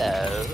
Hello.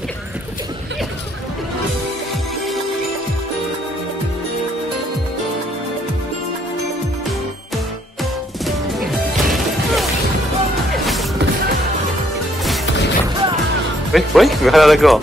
Wait, wait, we had to go.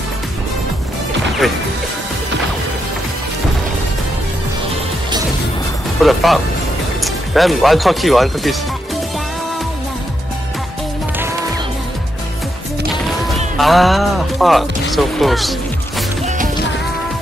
Wait. What the fuck? Damn, one cookie, one cookies. Ah, fuck, so close.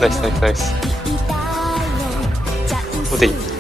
Nice, nice, nice. 어디?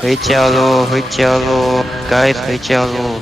回家喽，回家喽，该回家喽。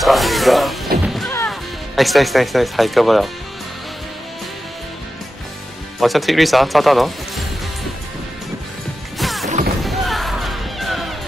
差一个，nice nice nice，还一个不了。好像听绿啥炸弹了。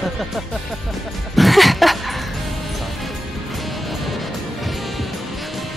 哈哈哈哈哈！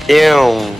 Damn.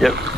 Yep.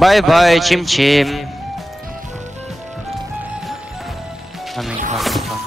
Bye bye, bye Chim Chim. Coming, coming, coming.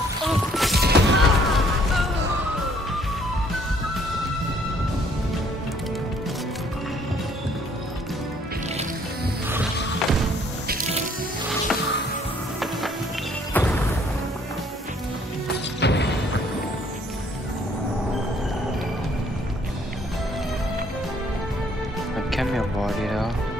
Come here, body though.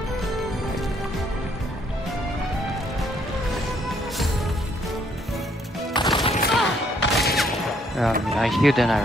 Um, I heal then I.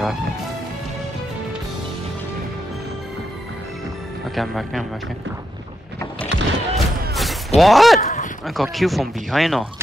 Okay, I'm back, I'm back. What? I got killed from behind oh.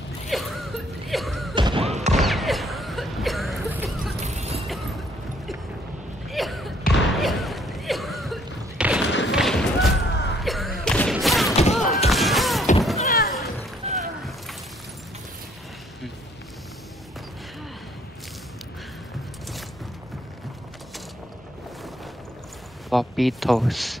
Pitos.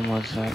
Out, almost like.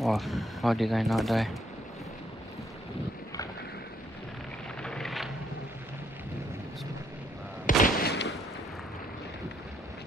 Wow, how did I not die?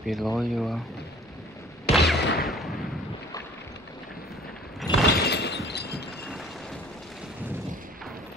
Below you. uh.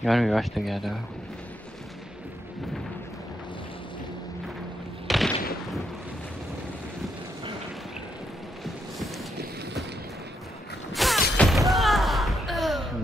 You want to rush together?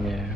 Yeah.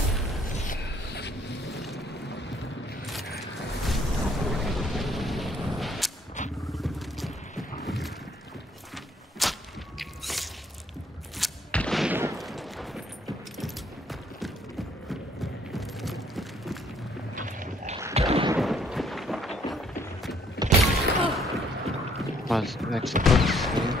Like to say?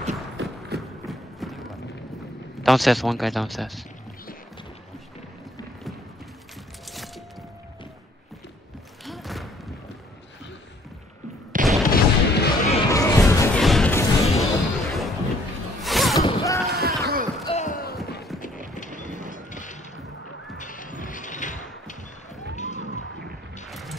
Downstairs, one guy downstairs.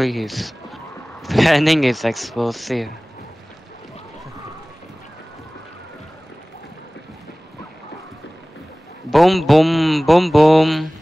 His fanning is explosive. Boom boom boom boom.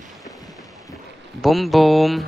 Boom boom.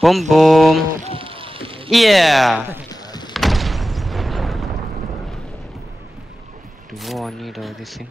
Boom boom. Yeah. Do I need all this thing?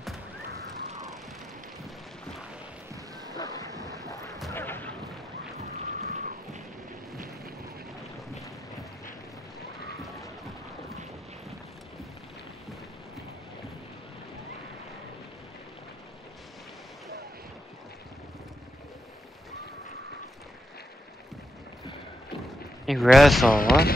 Or what?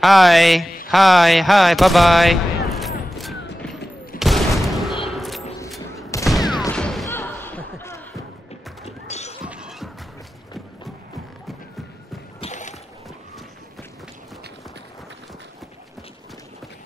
Hi, hi, hi, bye bye.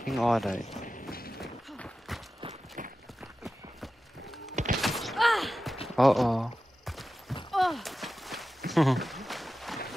In order. Uh oh.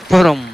Boom.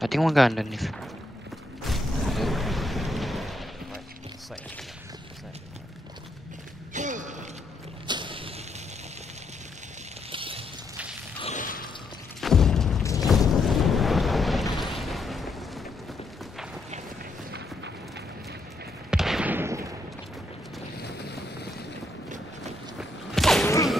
I think one guy underneath. Right, second, second.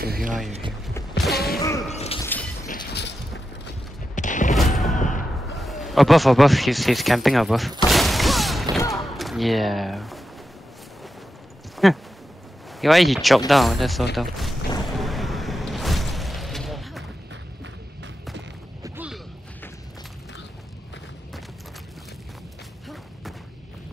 You here, you here. Above, above, he's, he's camping above. Yeah. Why he chopped down? That's so dumb.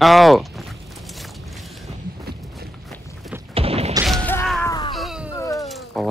Oh!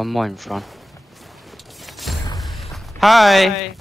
One more in front. Hi!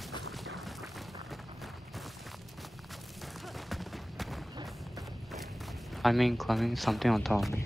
I mean climbing, something on top of me.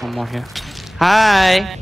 One more here. Hi!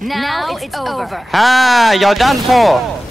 Now, it's, over. Ah, you're done for.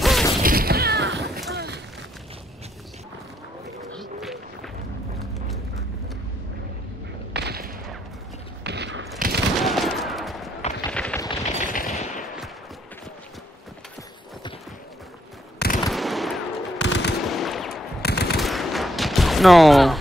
No.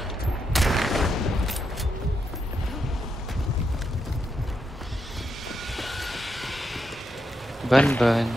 Burn.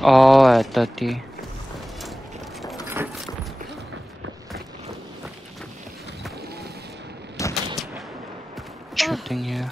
Oh, at 30. Shooting here.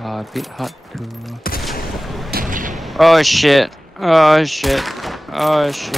Uh, a bit hard to. Oh shit! Oh shit! Oh shit!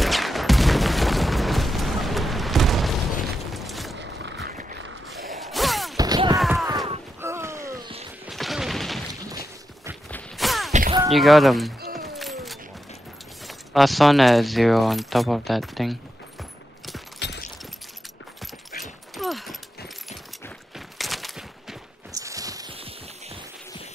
You got him. Last one at zero on top of that thing.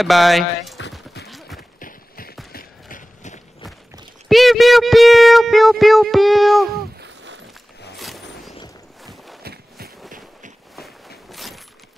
Bye bye. Pew pew pew pew pew pew.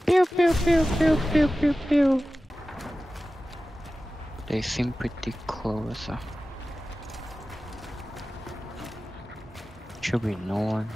Pew pew pew pew pew pew pew. They seem pretty close. Should be no one.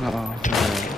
Uh-oh, alright.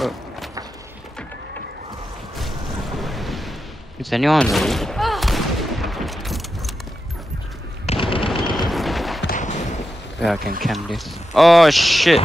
Oh. Is anyone ready? Yeah, I can camp this. Oh shit!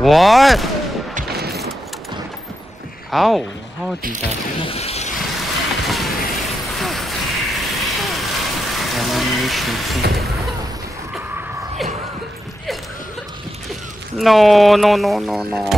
What? How? How did that happen? Enemy shooting. No, no, no, no, no.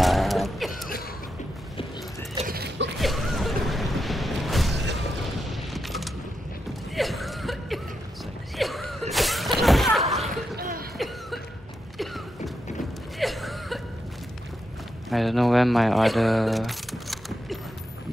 I don't know where my other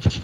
toolbox went. Wait, let me try to find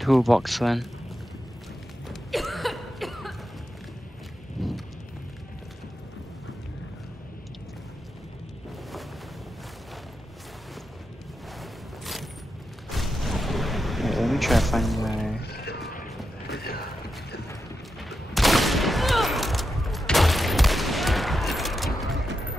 my.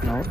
Nope.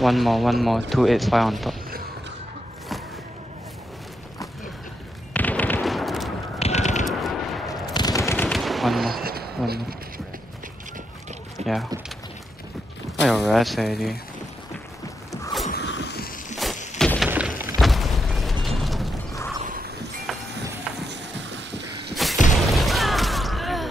One more, one more, two eight five on top. One more, one more. Yeah. Oh, your rest already.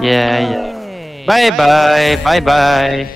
Yeah, yeah. Bye bye, bye bye. Bye bye,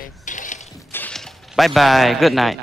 good night.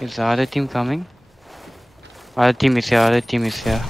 Is the other team coming? Other team is here, other team is here.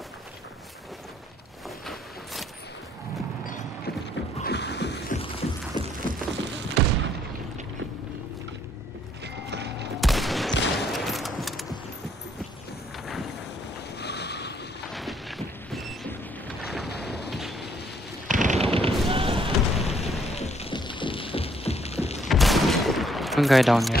Guy down here.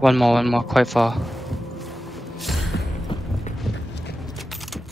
One more, one more, quite far.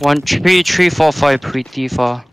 One, three, three, four, five, pretty far.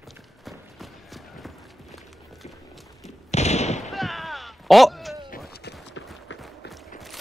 Oh!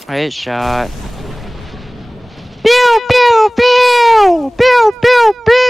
Great shot. Pew, pew, pew! Pew, pew, pew!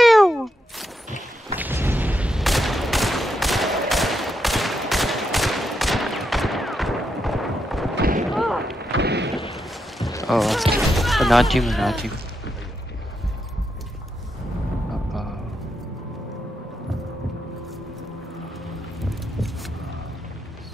Oh, another team, another team. Uh-oh.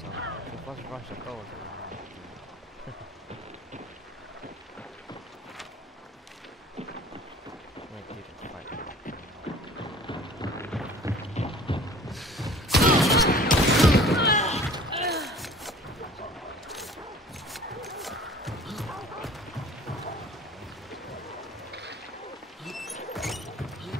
So, the first rush of goals. Wait, keep it fight.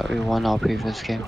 What? We won our previous game.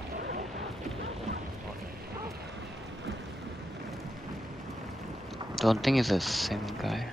Don't think it's the same guy.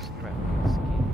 Scrap skin.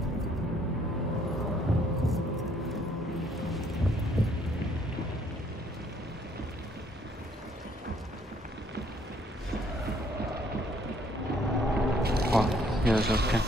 Oh, it was okay.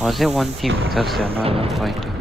Was it one team? Because they're not even fighting.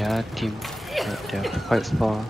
Yeah, the other team, but they're quite far.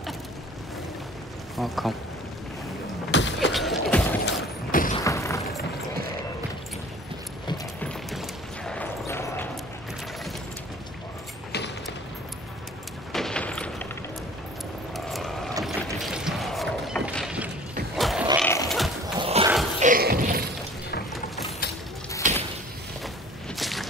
Oh, come.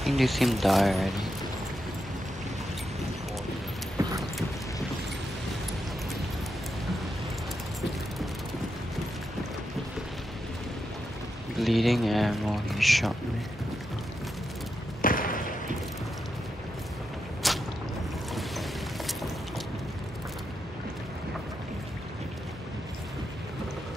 I think this team died already. Bleeding ammo, he shot me.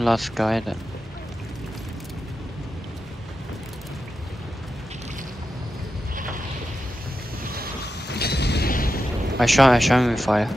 One last guy then. I shot, I shot him with fire.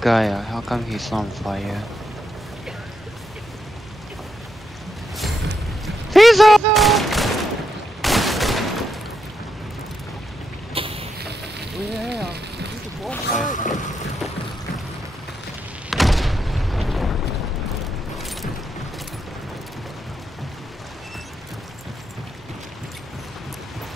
Guy, uh, how come he's on fire? Caesar! Eh,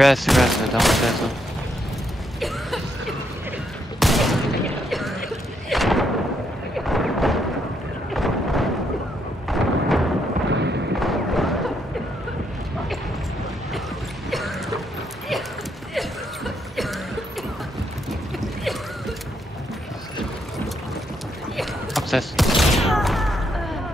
Eh, rest, I rest, downstairs. oh.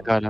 I got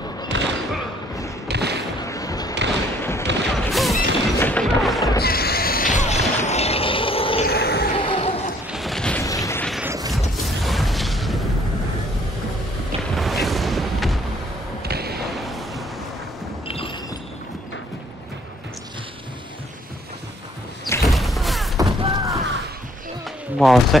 Wow. Eh.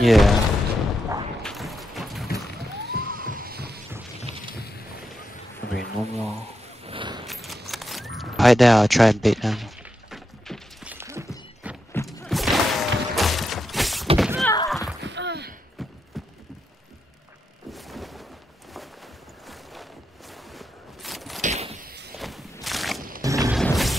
Yeah. Okay, no more. Right there, I'll try and bait them.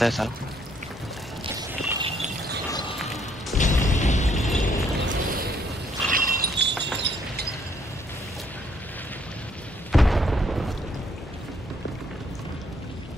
Wait. Don't say.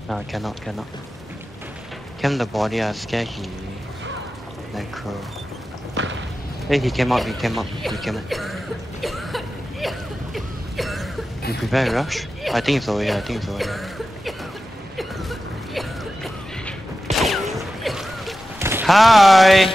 No, cannot, cannot. Came the body, I scared he... Like, uh... Hey, he came up, he came up, he came up. You prepare rush? I think it's over here, I think it's over here. Hi!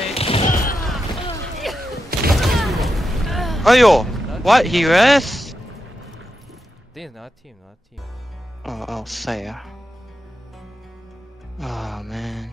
Ayo! What? He rests? This is not a team, not a team. Oh, I'll say ah. Oh man.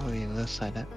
Oh, he looks like that.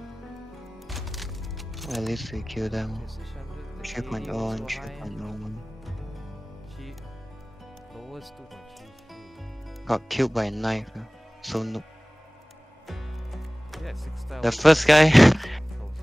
At least we killed them. This is 100 3.0 also and high 3.01. Lowest 2.33. Got killed by a knife. So noob. Yeah, 6 star. The first guy,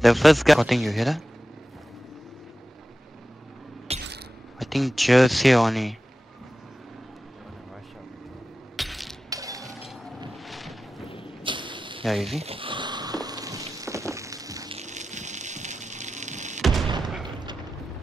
the first guy. I think you hear that? I think just here only. Wanna rush out. Yeah, you see?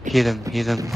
Hit him, hit him.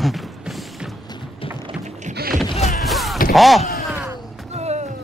oh!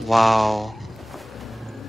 Wow.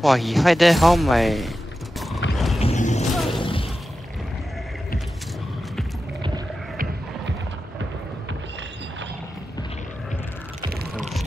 Wow, he hide there, how my...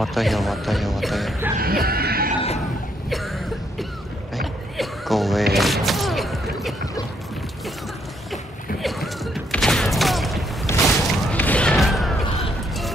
Maybe they'll come. Water here, water here, water here. Hey, go away.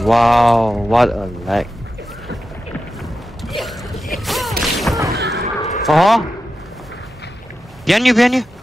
Wow, what a lag. Oh! Behind you, behind you!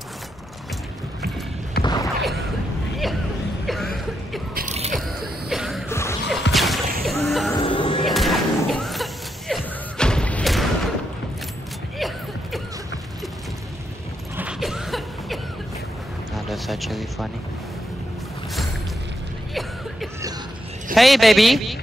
Hey, baby.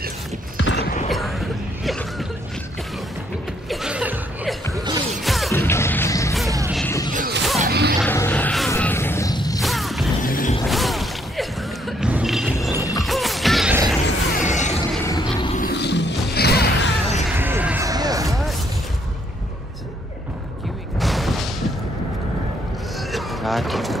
Give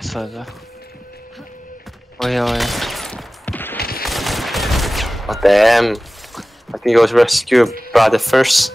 Yeah, wrestler though. Oh yeah, oh yeah. Oh damn. I think it was rescue brother first.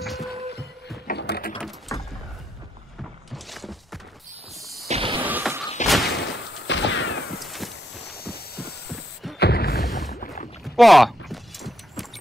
Wow!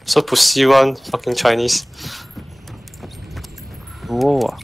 So pussy one, fucking Chinese. Whoa!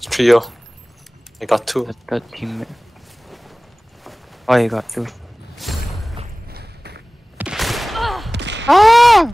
Trio. I got two. Got the team. I got two. Ah!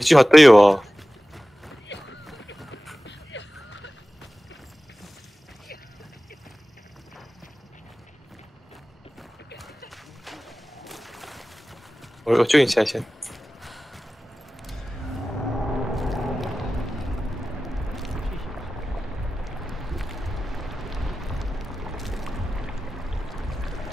이지 갔다요 와. 어, 어쩌긴 제가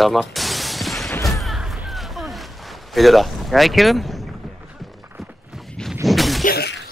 Actually, i. He did that. I kill him?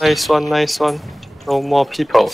nice one, nice one. No more people.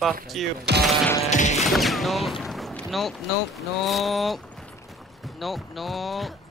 Fuck you. No, no, no, no, no, no.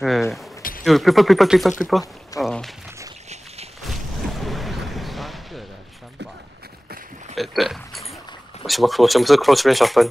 呃，又飞跑飞跑飞跑飞跑，哦，三个的三百，哎对，什么什么不是 close 点小分？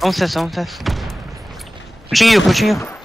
Downstairs, downstairs. Pushing you, pushing you.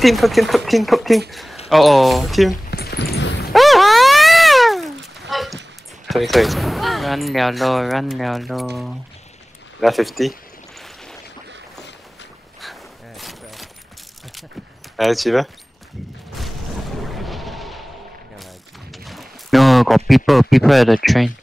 Top team, top team, top team, top team. Uh oh. Top team. sorry, sorry. Run liao low, run liao low. Last 50. Hai Chiba. No, got people, people at the train.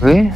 Where?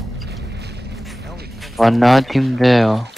Oh, One team there. Oh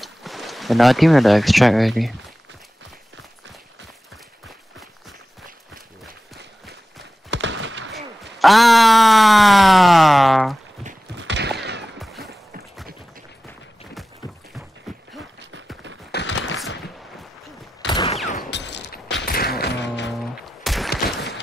oh. Another team at the extract already. Ah!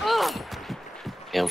Uh-oh. Damn.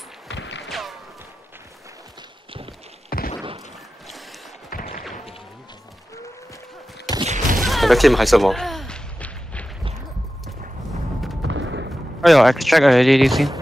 Jakim hajsował? O jo, jak check already, you?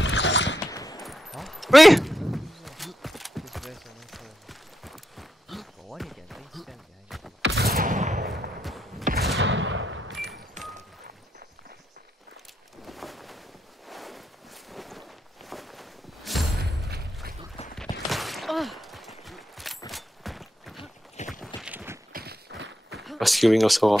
rescuing also. ah.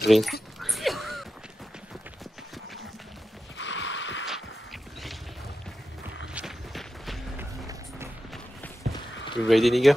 Green. You ready, nigga?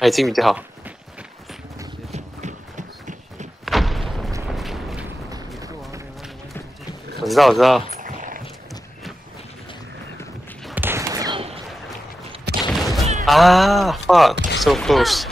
还进比较好。直接找个方式。你过往那往那往走走走。我知道，我知道。啊，fuck, so close.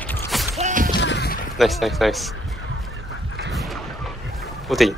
Nice, nice, nice. 屋顶。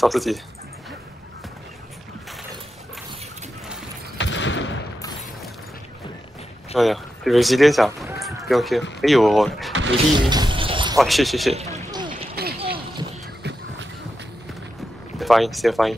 找自己。哎呀，有几点想，不要 Q。哎呦，你第一，哇，谢谢谢。发音，谢发音。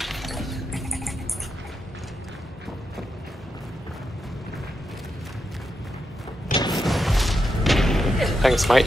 Thanks, mate.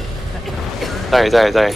在在。在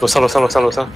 楼上楼上楼上楼上。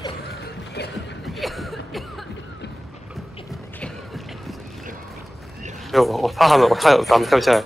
哎呦，我我怕他们，我怕他们跳下来，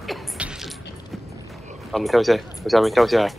他们跳下来，我下面跳下来，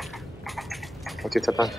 我就炸弹。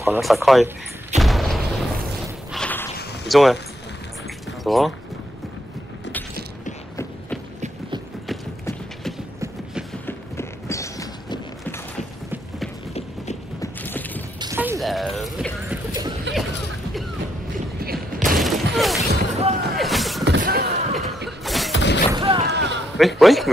跑了十块，你中了，什么？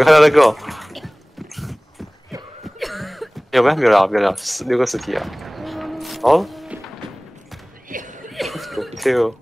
看到那个、有没有？没有了，没有了，十六个尸体啊！哦，kill，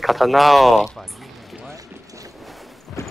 卡塔纳哦，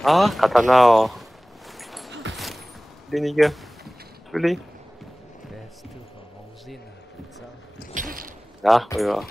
啊，卡塔纳哦，另一个。这里啊，你知道？啊，我有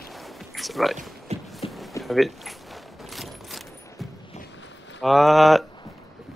What?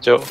Chỗ.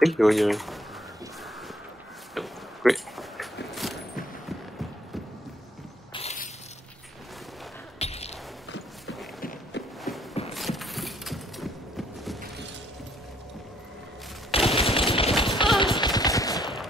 Ít rồi nhiều. Great.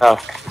Oh.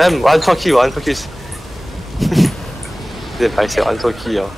Fam, one talk key, one talk key. 这排小安托基哦，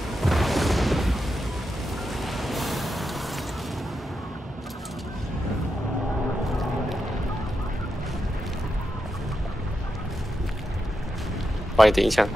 帮你顶一枪。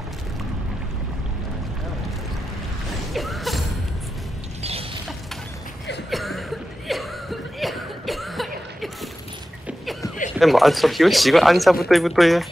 哎，没安托基，我奇怪，安下不对不对啊。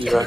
一般。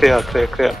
可以啊，可以，可以啊。